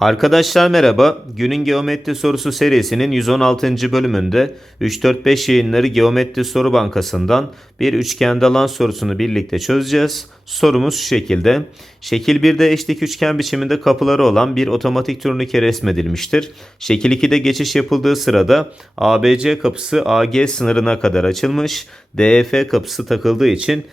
Arkadaşlar merhaba. Günün geometri sorusu serisinin 116. bölümünde 345 yayınları Geometri Soru Bankası'ndan bir üçgende alan sorusunu birlikte çözeceğiz. Sorumuz şu şekilde. Şekil 1'de eşlik üçgen biçiminde kapıları olan bir otomatik turnike resmedilmiştir. Şekil 2'de geçiş yapıldığı sırada ABC kapısı AG sınırına kadar açılmış. DEF kapısı takıldığı için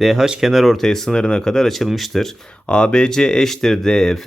DH kenar ortaya sınırına kadar açılmıştır. ABC eşittir DEF.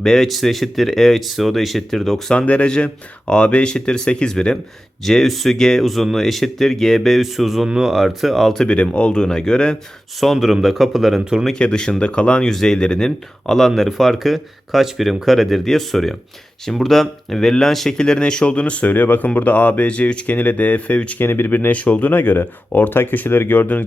B açısı eşittir E açısı o da eşittir 90 derece. AB eşittir 8 birim. C üssü G uzunluğu eşittir. GB üssü uzunluğu artı 6 birim olduğuna göre son durumda kapıların turnike dışında kalan yüzeylerinin alanları farkı kaç birim karedir diye soruyor. Şimdi burada verilen şekillerin eş olduğunu söylüyor. Bakın burada ABC üçgeni ile DF üçgeni birbirine eş olduğuna göre ortak köşeleri gördüğünüz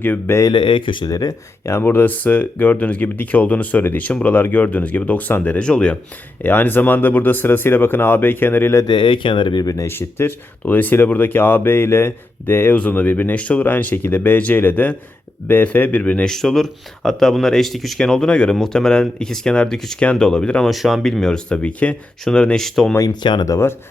gibi B ile E köşeleri yani burası gördüğünüz gibi dik olduğunu söylediği için buralar gördüğünüz gibi 90 derece oluyor. E aynı zamanda burada sırasıyla bakın AB kenarı ile DE kenarı birbirine eşittir. Dolayısıyla buradaki AB ile DE uzunluğu birbirine eşit olur. Aynı şekilde BC ile de BF birbirine eşit olur. Hatta bunlar eşlik üçgen olduğuna göre muhtemelen ikizkenar dik üçgen de olabilir ama şu an bilmiyoruz tabii ki. Şunların eşit olma imkanı da var.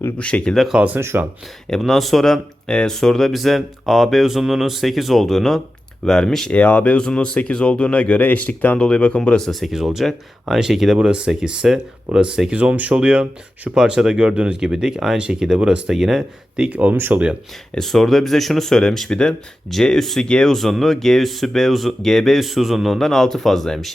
Bu, bu şekilde kalsın şu an. E bundan sonra e, soruda bize AB uzunluğunun 8 olduğunu vermiş. E AB uzunluğu 8 olduğuna göre eşlikten dolayı bakın burası 8 olacak. Aynı şekilde burası 8 ise burası 8 olmuş oluyor. Şu parçada gördüğünüz gibi dik. Aynı şekilde burası da yine dik olmuş oluyor. E soruda bize şunu söylemiş bir de C üssü G uzunluğu G üssü B uzun, GB üssü uzunluğundan 6 fazlaymış.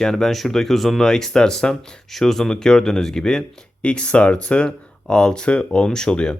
Yani ben şuradaki uzunluğa x dersem şu uzunluk gördüğünüz gibi x artı 6 olmuş oluyor.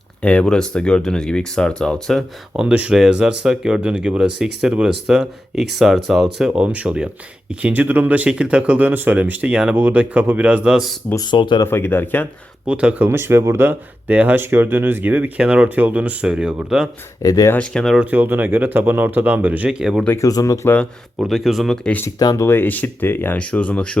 E, burası da gördüğünüz gibi x artı 6. Onu da şuraya yazarsak gördüğünüz gibi burası x'tir. Burası da x artı 6 olmuş oluyor. İkinci durumda şekil takıldığını söylemişti. Yani buradaki kapı biraz daha bu sol tarafa giderken bu takılmış ve burada DH gördüğünüz gibi bir kenar ortay olduğunu söylüyor burada. E, DH kenar ortay olduğuna göre tabanı ortadan bölecek. E, buradaki uzunlukla buradaki uzunluk eşlikten dolayı eşitti. Yani şu uzunluk şu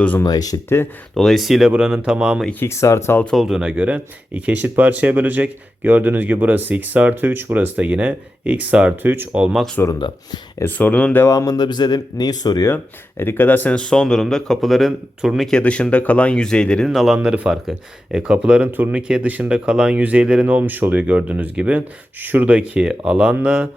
uzunluğa eşitti. Dolayısıyla buranın tamamı 2x artı 6 olduğuna göre iki eşit parçaya bölecek. Gördüğünüz gibi burası x artı 3 burası da yine x artı 3 olmak zorunda. E, sorunun devamında bize de neyi soruyor? E, dikkat ederseniz son durumda kapıların turnike dışında kalan yüzeylerinin alanları farkı. E, kapıların turnike dışında kalan yüzeyleri ne olmuş oluyor gördüğünüz gibi. Şuradaki alanla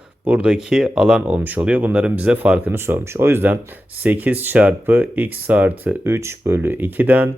buradaki alan olmuş oluyor. Bunların bize farkını sormuş. O yüzden 8 çarpı x artı 3 bölü 2'den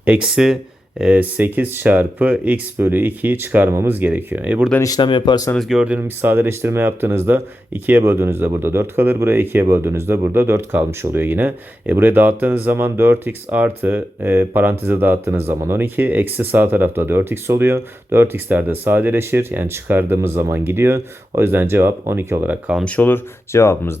eksi 8 çarpı x bölü 2'yi çıkarmamız gerekiyor. E buradan işlem yaparsanız gördüğünüz bir sadeleştirme yaptığınızda 2'ye böldüğünüzde burada 4 kalır. Buraya 2'ye böldüğünüzde burada 4 kalmış oluyor yine. E buraya dağıttığınız zaman 4x artı e, paranteze dağıttığınız zaman 12. Eksi sağ tarafta 4x oluyor. 4x'ler de sadeleşir. Yani çıkardığımız zaman gidiyor. O yüzden cevap 12 olarak kalmış olur. Cevabımız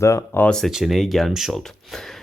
da A seçeneği gelmiş oldu.